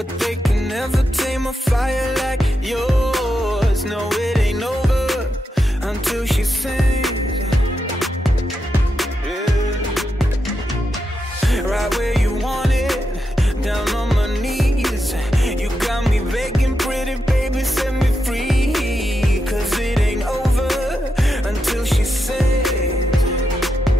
But they can never tame a fire like yours. No, it ain't over until she sings.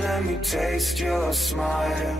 let me taste your smile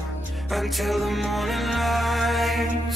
until the morning light.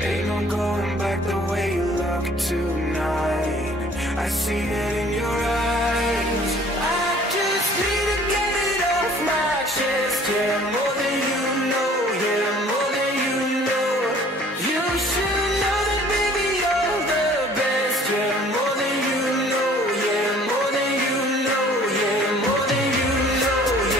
Ain't no going back the way you look tonight. I see it in your eyes. I just need to get it off my chest. Yeah,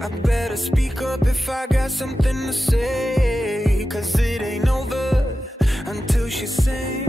I better speak up if I got something to say Cause it ain't over until she sings.